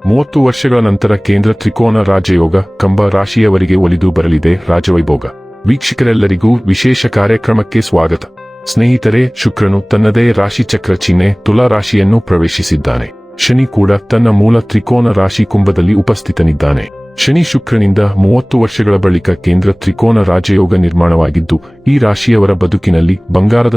ಮೂವತ್ತು ವರ್ಷಗಳ ನಂತರ ಕೇಂದ್ರ ತ್ರಿಕೋನ ರಾಜಯೋಗ ಕಂಬ ರಾಶಿಯವರಿಗೆ ಒಲಿದು ಬರಲಿದೆ ರಾಜವೈಭೋಗ. ವೀಕ್ಷಕರೆಲ್ಲರಿಗೂ ವಿಶೇಷ ಕಾರ್ಯಕ್ರಮಕ್ಕೆ ಸ್ವಾಗತ. ಸ್ನೇಹಿತರೆ, ಶುಕ್ರನು ತನ್ನದೇ ರಾಶಿಚಕ್ರ ಚಿಹ್ನೆ ತುಲಾ ರಾಶಿಯನ್ನು ಪ್ರವೇಶಿಸಿದ್ದಾನೆ. ಶನಿ ಕೂಡ ತನ್ನ ಮೂಲ ತ್ರಿಕೋನ ರಾಶಿ ಕುಂಭದಲ್ಲಿ ಉಪಸ್ಥಿತನಿದ್ದಾನೆ. ಶನಿ ಶುಕ್ರನಿಂದ ಮೂವತ್ತು ವರ್ಷಗಳ ಬಳಿಕ ಕೇಂದ್ರ ತ್ರಿಕೋನ ರಾಜಯೋಗ ನಿರ್ಮಾಣವಾಗಿದ್ದು, ಈ ರಾಶಿಯವರ ಬದುಕಿನಲ್ಲಿ ಬಂಗಾರದ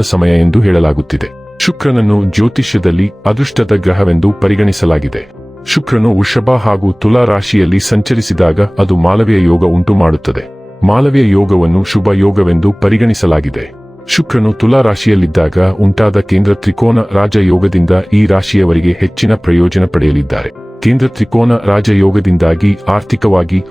ಸಮಯ ಎಂದು ಹೇಳಲಾಗುತ್ತಿದೆ. ಶುಕ್ರನನ್ನು ಜ್ಯೋತಿಷ್ಯದಲ್ಲಿ ಅದೃಷ್ಟದ ಗ್ರಹವೆಂದು ಪರಿಗಣಿಸಲಾಗಿದೆ. ಶುಕ್ರನು ವೃಷಭ ಹಾಗೂ ತುಲಾ ರಾಶಿಯಲ್ಲಿ ಸಂಚರಿಸಿದಾಗ ಅದು ಮಾಲವ್ಯ ಯೋಗ ಉಂಟು ಮಾಡುತ್ತದೆ ಮಾಲವ್ಯ ಯೋಗವನ್ನು ಶುಭ ಯೋಗವೆಂದು ಪರಿಗಣಿಸಲಾಗಿದೆ. ಶುಕ್ರನು ತುಲಾ ರಾಶಿಯಲ್ಲಿದ್ದಾಗ ಉಂಟಾದ ಕೇಂದ್ರ ತ್ರಿಕೋನ ರಾಜಯೋಗದಿಂದ ಈ ರಾಶಿಯವರಿಗೆ ಹೆಚ್ಚಿನ ಪ್ರಯೋಜನ ಪಡೆಯಲಿದ್ದಾರೆ. ಕೇಂದ್ರ ತ್ರಿಕೋನ ರಾಜಯೋಗದಿಂದಾಗಿ ಆರ್ಥಿಕವಾಗಿ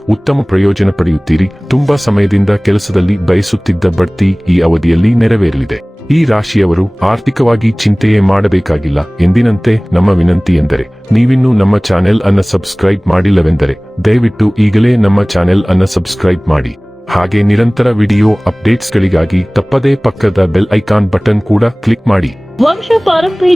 ಉತ್ತಮ ಪ್ರಯೋಜನ ಪಡೆಯುತ್ತೀರಿ. ತುಂಬಾ ಸಮಯದಿಂದ ಕೆಲಸದಲ್ಲಿ ಬಯಸುತ್ತಿದ್ದ ಬಡ್ತಿ ಈ ಅವಧಿಯಲ್ಲಿ ನೆರವೇರಲಿದೆ. ಈ ರಾಶಿಯವರು ಆರ್ಥಿಕವಾಗಿ ಚಿಂತೆಯೇ ಮಾಡಬೇಕಾಗಿಲ್ಲ. ಎಂದಿನಂತೆ ನಮ್ಮ ವಿನಂತಿ ಎಂದರೆ, ನೀವಿನ್ನೂ ನಮ್ಮ ಚಾನೆಲ್ ಅನ್ನ ಸಬ್ಸ್ಕ್ರೈಬ್ ಮಾಡಿಲ್ಲವೆಂದರೆ, ದಯವಿಟ್ಟು ಈಗಲೇ ನಮ್ಮ ಚಾನೆಲ್ ಅನ್ನ ಸಬ್ಸ್ಕ್ರೈಬ್ ಮಾಡಿ. ಹಾಗೆ ನಿರಂತರ ವಿಡಿಯೋ ಅಪ್ಡೇಟ್ಸ್ಗಳಿಗಾಗಿ ತಪ್ಪದೇ ಪಕ್ಕದ ಬೆಲ್ ಐಕಾನ್ ಬಟನ್ ಕೂಡ ಕ್ಲಿಕ್ ಮಾಡಿ. ವಂಶ ಪಾರಂಪರ್ಯ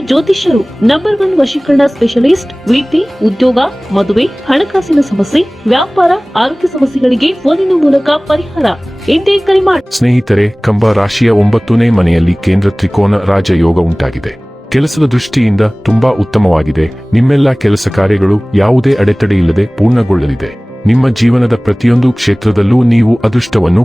ಜ್ಯೋತಿಷ್ಯರು ನಂಬರ್ ಒನ್ ವಶೀಕರಣ ಸ್ಪೆಷಲಿಸ್ಟ್ ವಿದ್ಯೆ ಉದ್ಯೋಗ, ಮದುವೆ, ಹಣಕಾಸಿನ ಸಮಸ್ಯೆ, ವ್ಯಾಪಾರ, ಆರೋಗ್ಯ ಸಮಸ್ಯೆಗಳಿಗೆ ಫೋನಿನ ಮೂಲಕ ಪರಿಹಾರ. ಎಂದೇ ಕರೆ ಮಾಡಿ ಸ್ನೇಹಿತರೆ, ಕಂಬ ರಾಶಿಯ ಒಂಬತ್ತನೇ ಮನೆಯಲ್ಲಿ ಕೇಂದ್ರ ತ್ರಿಕೋನ ರಾಜಯೋಗ ಉಂಟಾಗಿದೆ. ಕೆಲಸದ ದೃಷ್ಟಿಯಿಂದ ತುಂಬಾ ಉತ್ತಮವಾಗಿದೆ. ನಿಮ್ಮೆಲ್ಲ ಕೆಲಸ ಕಾರ್ಯಗಳು ಯಾವುದೇ ಅಡೆತಡೆಯಿಲ್ಲದೆ ಪೂರ್ಣಗೊಳ್ಳಲಿದೆ. ನಿಮ್ಮ ಜೀವನದ ಪ್ರತಿಯೊಂದು ಕ್ಷೇತ್ರದಲ್ಲೂ ನೀವು ಅದೃಷ್ಟವನ್ನು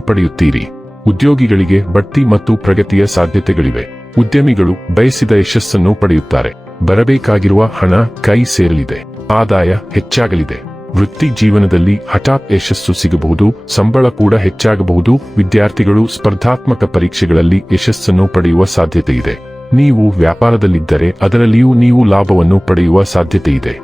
ಪಡೆಯುತ್ತೀರಿ. ಉದ್ಯೋಗಿಗಳಿಗೆ ಬಡ್ತಿ ಮತ್ತು ಪ್ರಗತಿಯ ಸಾಧ್ಯತೆಗಳಿವೆ. ಉದ್ಯಮಿಗಳು ಬಯಸಿದ ಯಶಸ್ಸನ್ನು ಪಡೆಯುತ್ತಾರೆ. ಬರಬೇಕಾಗಿರುವ ಹಣ ಕೈ ಸೇರಲಿದೆ. ಆದಾಯ ಹೆಚ್ಚಾಗಲಿದೆ. ವೃತ್ತಿ ಜೀವನದಲ್ಲಿ ಹಠಾತ್ ಯಶಸ್ಸು ಸಿಗಬಹುದು. ಸಂಬಳ ಕೂಡ ಹೆಚ್ಚಾಗಬಹುದು. ವಿದ್ಯಾರ್ಥಿಗಳು ಸ್ಪರ್ಧಾತ್ಮಕ ಪರೀಕ್ಷೆಗಳಲ್ಲಿ ಯಶಸ್ಸನ್ನು ಪಡೆಯುವ ಸಾಧ್ಯತೆ ಇದೆ. ನೀವು ವ್ಯಾಪಾರದಲ್ಲಿದ್ದರೆ ಅದರಲ್ಲಿಯೂ ನೀವು ಲಾಭವನ್ನು ಪಡೆಯುವ ಸಾಧ್ಯತೆ ಇದೆ.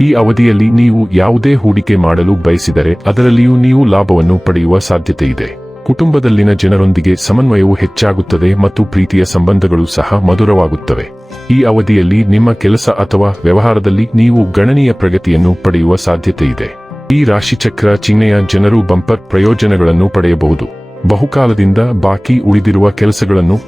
ಈ ಅವಧಿಯಲ್ಲಿ ನೀವು ಯಾವುದೇ ಹೂಡಿಕೆ ಮಾಡಲು ಬಯಸಿದರೆ ಅದರಲ್ಲಿಯೂ ನೀವು ಲಾಭವನ್ನು ಪಡೆಯುವ ಸಾಧ್ಯತೆ ಇದೆ. ಕುಟುಂಬದಲ್ಲಿನ ಜನರೊಂದಿಗೆ ಸಮನ್ವಯವು ಹೆಚ್ಚಾಗುತ್ತದೆ ಮತ್ತು ಪ್ರೀತಿಯ ಸಂಬಂಧಗಳು ಸಹ ಮಧುರವಾಗುತ್ತವೆ. ಈ ಅವಧಿಯಲ್ಲಿ ನಿಮ್ಮ ಕೆಲಸ ಅಥವಾ ವ್ಯವಹಾರದಲ್ಲಿ ನೀವು ಗಣನೀಯ ಪ್ರಗತಿಯನ್ನು ಪಡೆಯುವ ಸಾಧ್ಯತೆ ಇದೆ ಈ ರಾಶಿಚಕ್ರ ಚಿಹ್ನೆಯ ಜನರು ಬಂಪರ್ ಪ್ರಯೋಜನಗಳನ್ನು ಪಡೆಯಬಹುದು. ಬಹುಕಾಲದಿಂದ ಬಾಕಿ ಉಳಿದಿರುವ ಕೆಲಸಗಳನ್ನು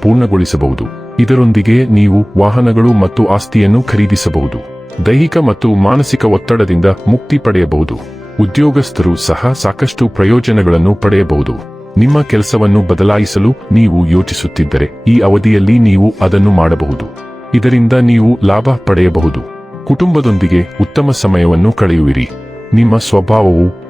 ಪೂರ್ಣಗೊಳಿಸಬಹುದು. ಇದರೊಂದಿಗೆ ನೀವು ವಾಹನಗಳು ಮತ್ತು ಆಸ್ತಿಯನ್ನು ಖರೀದಿಸಬಹುದು. ದೈಹಿಕ ಮತ್ತು ಮಾನಸಿಕ ಒತ್ತಡದಿಂದ ಮುಕ್ತಿ ಪಡೆಯಬಹುದು. ಉದ್ಯೋಗಸ್ಥರು ಸಹ ಸಾಕಷ್ಟು ಪ್ರಯೋಜನಗಳನ್ನು ಪಡೆಯಬಹುದು. ನಿಮ್ಮ ಕೆಲಸವನ್ನು ಬದಲಾಯಿಸಲು ನೀವು ಯೋಚಿಸುತ್ತಿದ್ದರೆ ಈ ಅವಧಿಯಲ್ಲಿ ನೀವು ಅದನ್ನು ಮಾಡಬಹುದು. ಇದರಿಂದ ನೀವು ಲಾಭ ಪಡೆಯಬಹುದು. ಕುಟುಂಬದೊಂದಿಗೆ ಉತ್ತಮ ಸಮಯವನ್ನು ಕಳೆಯುವಿರಿ. ನಿಮ್ಮ ಸ್ವಭಾವವು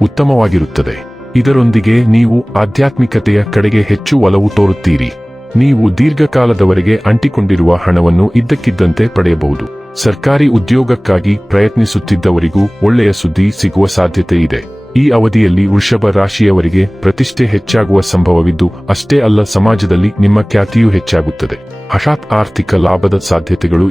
ಉತ್ತಮವಾಗಿರುತ್ತದೆ. ಇದರೊಂದಿಗೆ ನೀವು ಆಧ್ಯಾತ್ಮಿಕತೆಯ ಕಡೆಗೆ ಹೆಚ್ಚು ಒಲವು ತೋರುತ್ತೀರಿ. ನೀವು ದೀರ್ಘಕಾಲದವರೆಗೆ ಅಂಟಿಕೊಂಡಿರುವ ಹಣವನ್ನು ಇದ್ದಕ್ಕಿದ್ದಂತೆ ಪಡೆಯಬಹುದು. ಸರ್ಕಾರಿ ಉದ್ಯೋಗಕ್ಕಾಗಿ ಪ್ರಯತ್ನಿಸುತ್ತಿದ್ದವರಿಗೂ ಒಳ್ಳೆಯ ಸುದ್ದಿ ಸಿಗುವ ಸಾಧ್ಯತೆ ಇದೆ ಈ ಅವಧಿಯಲ್ಲಿ ವೃಷಭ ರಾಶಿಯವರಿಗೆ ಪ್ರತಿಷ್ಠೆ ಹೆಚ್ಚಾಗುವ ಸಂಭವವಿದ್ದು, ಅಷ್ಟೇ ಅಲ್ಲ ಸಮಾಜದಲ್ಲಿ ನಿಮ್ಮ ಖ್ಯಾತಿಯೂ ಹೆಚ್ಚಾಗುತ್ತದೆ. ಹಠಾತ್ ಆರ್ಥಿಕ ಲಾಭದ ಸಾಧ್ಯತೆಗಳು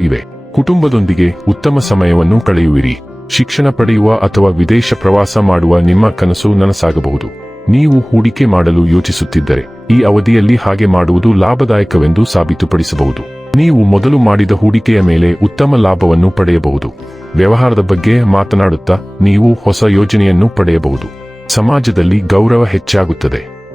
ಇವೆ. ಕುಟುಂಬದೊಂದಿಗೆ ಉತ್ತಮ ಸಮಯವನ್ನು ಕಳೆಯುವಿರಿ. ಶಿಕ್ಷಣ ಪಡೆಯುವ ಅಥವಾ ವಿದೇಶ ಪ್ರವಾಸ ಮಾಡುವ ನಿಮ್ಮ ಕನಸು ನನಸಾಗಬಹುದು. ನೀವು ಹೂಡಿಕೆ ಮಾಡಲು ಯೋಚಿಸುತ್ತಿದ್ದರೆ, ಈ ಅವಧಿಯಲ್ಲಿ ಹಾಗೆ ಮಾಡುವುದು ಲಾಭದಾಯಕವೆಂದು ಸಾಬೀತುಪಡಿಸಬಹುದು. ನೀವು ಮೊದಲು ಮಾಡಿದ ಹೂಡಿಕೆಯ ಮೇಲೆ ಉತ್ತಮ ಲಾಭವನ್ನು ಪಡೆಯಬಹುದು. ವ್ಯವಹಾರದ ಬಗ್ಗೆ ಮಾತನಾಡುತ್ತಾ ನೀವು ಹೊಸ ಯೋಜನೆಯನ್ನು ಪಡೆಯಬಹುದು. ಸಮಾಜದಲ್ಲಿ ಗೌರವ ಹೆಚ್ಚಾಗುತ್ತದೆ.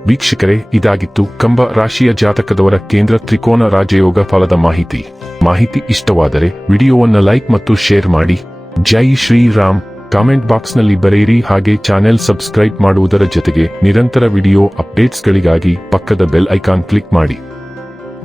ವೀಕ್ಷಕರೇ, ಇದಾಗಿತ್ತು ಕಂಬ ರಾಶಿಯ ಜಾತಕದವರ ಕೇಂದ್ರ ತ್ರಿಕೋನ ರಾಜಯೋಗ ಫಲದ ಮಾಹಿತಿ. ಮಾಹಿತಿ ಇಷ್ಟವಾದರೆ ವಿಡಿಯೋವನ್ನು ಲೈಕ್ ಮತ್ತು ಶೇರ್ ಮಾಡಿ. ಜೈ ಶ್ರೀರಾಮ್. ಕಾಮೆಂಟ್ ಬಾಕ್ಸ್ನಲ್ಲಿ ಬರೆಯಿರಿ ಹಾಗೆ ಚಾನೆಲ್ ಸಬ್ಸ್ಕ್ರೈಬ್ ಮಾಡುವುದರ ಜೊತೆಗೆ ನಿರಂತರ ವಿಡಿಯೋ ಅಪ್ಡೇಟ್ಸ್ಗಳಿಗಾಗಿ ಪಕ್ಕದ ಬೆಲ್ ಐಕಾನ್ ಕ್ಲಿಕ್ ಮಾಡಿ.